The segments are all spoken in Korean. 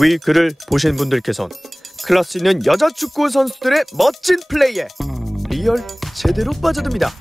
위 글을 보신 분들께선 클래스 있는 여자 축구 선수들의 멋진 플레이에 real 제대로 빠져듭니다.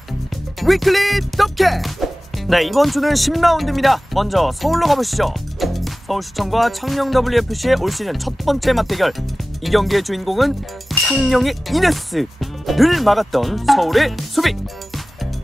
weekly 덕캐! 네, 이번 주는 10라운드입니다. 먼저 서울로 가보시죠. 서울시청과 창녕 WFC의 올 시즌 첫 번째 맞대결. 이 경기의 주인공은 창녕의 이네스를 막았던 서울의 수비.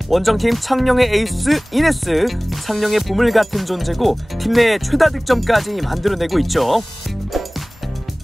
원정팀 창녕의 에이스 이네스, 창녕의 보물 같은 존재고 팀 내 최다 득점까지 만들어내고 있죠.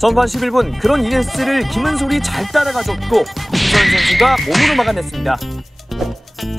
전반 11분 그런 이네스를 김은솔이 잘 따라가줬고 김선 선수가 몸으로 막아냈습니다.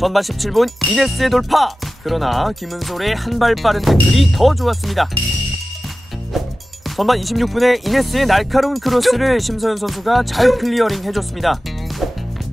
전반 17분 이네스의 돌파 그러나 김은솔의 한 발 빠른 태클이 더 좋았습니다. 전반 26분에 이네스의 날카로운 크로스를 심서현 선수가 잘 clearing 해줬습니다.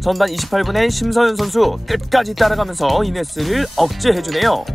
전반 28분에 심서현 선수 끝까지 따라가면서 이네스를 억제해주네요.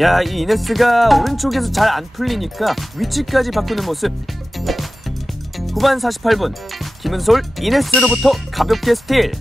야, 이 이네스가 오른쪽에서 잘 안 풀리니까 위치까지 바꾸는 모습. 후반 48분 김은솔 이네스로부터 가볍게 스틸.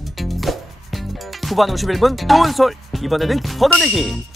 후반 51분 또 은솔 이번에는 걷어내기.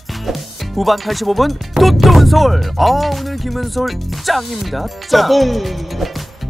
후반 85분 또 또 은솔. 아 오늘 김은솔 짱입니다. 짱.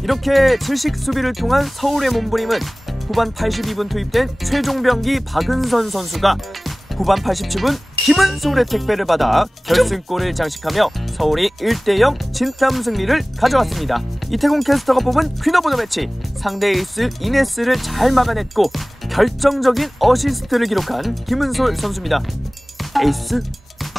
이렇게 질식 수비를 통한 서울의 몸부림은 후반 82분 투입된 최종병기 박은선 선수가 후반 87분 김은솔의 택배를 받아 결승골을 장식하며 서울이 1대0 진땀 승리를 가져왔습니다. 이태곤 캐스터가 뽑은 queen of the match 상대 에이스 이네스를 잘 막아냈고 결정적인 어시스트를 기록한 김은솔 선수입니다. 에이스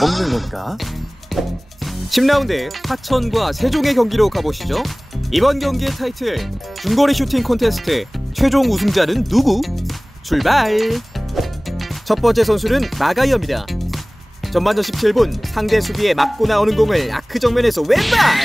없는 걸까? 10라운드 화천과 세종의 경기로 가보시죠. 이번 경기의 타이틀 중거리 슈팅 콘테스트 최종 우승자는 누구? 출발! 첫 번째 선수는 마가이어입니다. 전반전 17분 상대 수비에 맞고 나오는 공을 아크 정면에서 왼발!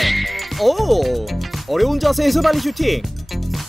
오! 어려운 자세에서 발리 슈팅!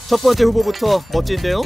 첫 번째 후보부터 멋진데요?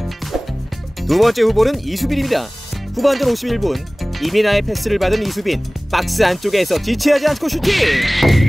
두 번째 후보는 이수빈입니다. 후반전 51분 이민아의 패스를 받은 이수빈 박스 안쪽에서 지체하지 않고 슈팅!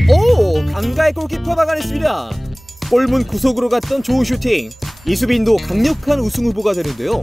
오! 강가의 골키퍼 막아냈습니다. 골문 구석으로 갔던 좋은 슈팅 이수빈도 강력한 우승 후보가 되는데요.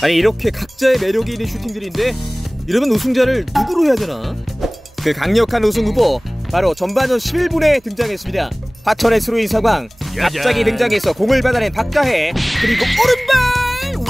아니 이렇게 각자의 매력이 있는 슈팅들인데 이러면 우승자를 누구로 해야 되나? 그 강력한 우승 후보 바로 전반전 11분에 등장했습니다. 화천의 수로인 서광 갑자기 등장해서 공을 받아낸 박자혜 그리고 오른발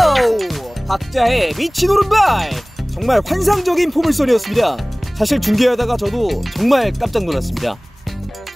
wow 박자혜 미친 오른발 정말 환상적인 포물선이었습니다. 사실 중계하다가 저도 정말 깜짝 놀랐습니다.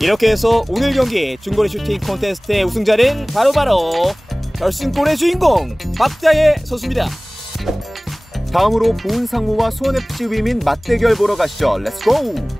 이렇게 해서 오늘 경기 중거리 슈팅 콘테스트의 우승자는 바로바로 결승골의 주인공 박자혜 선수입니다. 다음으로 보은상무와 수원FC 위민 맞대결 보러 가시죠. let's go!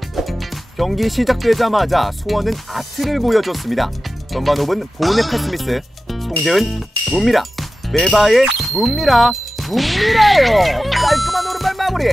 경기 시작되자마자 수원은 아트를 보여줬습니다. 전반 5분 보은의 패스미스, 송재은 문미라, 메바의 문미라, 문미라예요! 깔끔한 오른발 마무리!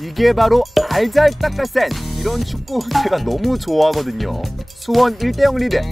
이게 바로 알잘딱깔센 이런 축구 제가 너무 좋아하거든요. 수원 1대0 리드.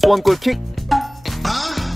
수원 골킥.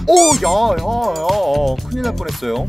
오, 야, 야, 야, 어, 큰일 날 뻔했어요.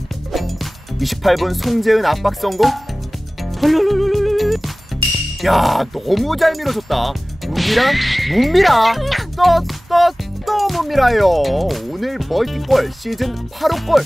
28분 송재은 압박 성공. 야, 너무 잘 밀어줬다. 문미랑 문미라 또또또 문미라요. 오늘 멀티골 시즌 8호 골.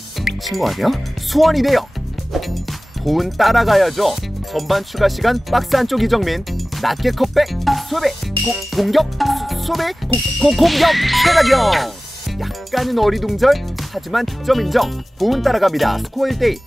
거 아니야? 수원이 돼요. 돈 따라가야죠. 전반 추가 시간 박스 안쪽 이정민 낮게 컵백 수비 고, 공격 수, 수비 고, 고, 공격 최가경 약간은 어리둥절 하지만 득점 인정 보은 따라갑니다 스코어 1대2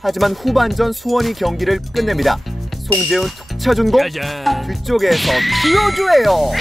하지만 후반전 수원이 경기를 끝냅니다 송재훈 툭 쳐준 공 뒤쪽에서 추효주예요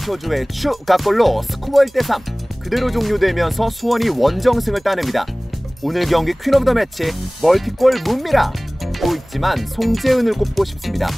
추효주의 추가골로 스코어 1대3 그대로 종료되면서 수원이 원정승을 따냅니다 오늘 경기 queen of the match 멀티골 문미라 또 있지만 송재은을 꼽고 싶습니다.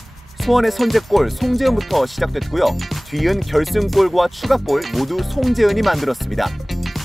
수원의 선제골 송재은부터 시작됐고요. 뒤이은 결승골과 추가골 모두 송재은이 만들었습니다.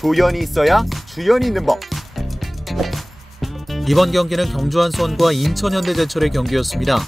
조연이 있어야 주연이 있는 법. 이번 경기는 경주한수원과 인천현대제철의 경기였습니다.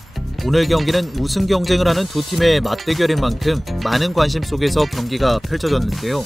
오늘 경기는 우승 경쟁을 하는 두 팀의 맞대결인 만큼 많은 관심 속에서 경기가 펼쳐졌는데요.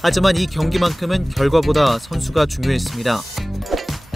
하지만 이 경기만큼은 결과보다 선수가 중요했습니다.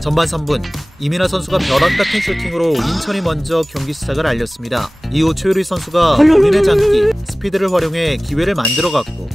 전반 3분 이민아 선수가 벼락 같은 슈팅으로 인천이 먼저 경기 시작을 알렸습니다. 이후 최유리 선수가 본인의 장기 스피드를 활용해 기회를 만들어갔고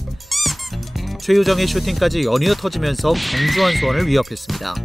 최유정의 슈팅까지 연이어 터지면서 경주한 수원을 위협했습니다.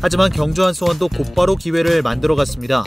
하지만 경주한 수원도 곧바로 기회를 만들어갔습니다.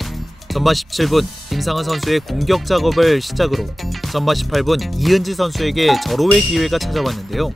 전반 17분 김상은 선수의 공격 작업을 시작으로 전반 18분 이은지 선수에게 절호의 기회가 찾아왔는데요.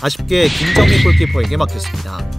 아쉽게 김정민 골키퍼에게 막혔습니다.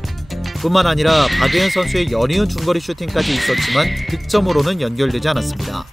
뿐만 아니라 박예은 선수의 연이은 중거리 슈팅까지 있었지만 득점으로는 연결되지 않았습니다.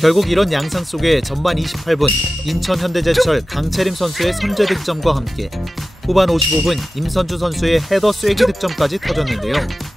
결국 이런 양상 속에 전반 28분 인천 현대제철 강채림 선수의 선제 득점과 함께 후반 55분 임선주 선수의 헤더 쐐기 득점까지 터졌는데요.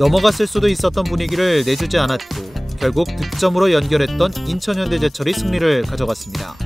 넘어갔을 수도 있었던 분위기를 내주지 않았고 결국 득점으로 연결했던 인천 현대제철이 승리를 가져갔습니다.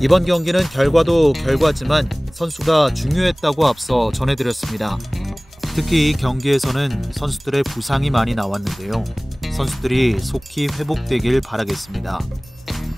이번 경기는 결과도 결과지만 선수가 중요했다고 앞서 전해드렸습니다. 특히 이 경기에서는 선수들의 부상이 많이 나왔는데요. 선수들이 속히 회복되길 바라겠습니다.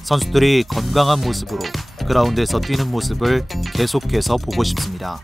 선수들이 건강한 모습으로 그라운드에서 뛰는 모습을 계속해서 보고 싶습니다.